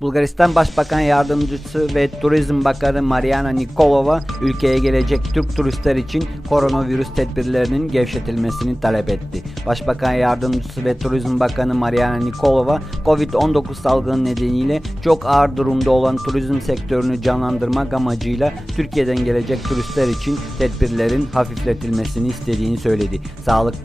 Bulgaristan Başbakan Yardımcısı ve Turizm Bakanı Mariana Nikolova ülkeye gelecek Türk turistler için koronavirüs tedbirlerinin gevşetilmesini talep etti. Başbakan Yardımcısı ve Turizm Bakanı Mariana Nikolova, Covid-19 salgını nedeniyle çok ağır durumda olan turizm sektörünü canlandırmak amacıyla Türkiye'den gelecek turistler için tedbirlerin hafifletilmesini istediğini söyledi. Sağlık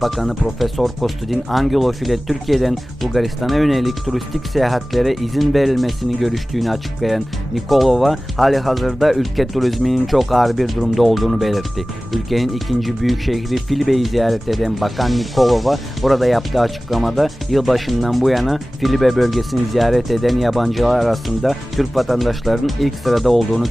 Bakanı Profesör Kostadin Angelov ile Türkiye'den Bulgaristan'a yönelik turistik seyahatlere izin verilmesini görüştüğünü açıklayan Nikolova, hali hazırda ülke turizminin çok ağır bir durumda olduğunu belirtti. Ülkenin ikinci büyük şehri Filibe'yi ziyaret eden Bakan Nikolova, burada yaptığı açıklamada yılbaşından bu yana Filibe bölgesini ziyaret eden yabancılar arasında Türk vatandaşlarının ilk sırada olduğunu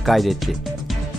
kaydetti.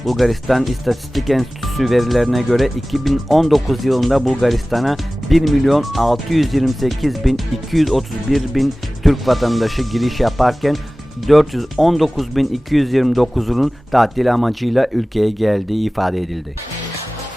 Bulgaristan İstatistik Enstitüsü verilerine göre 2019 yılında Bulgaristan'a 1 milyon 628 bin 231 bin Türk vatandaşı giriş yaparken 419.229'unun tatil amacıyla ülkeye geldiği ifade edildi.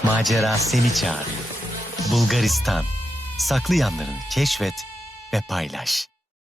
Macera seni çağırıyor. Bulgaristan. Saklı yanlarını keşfet ve paylaş.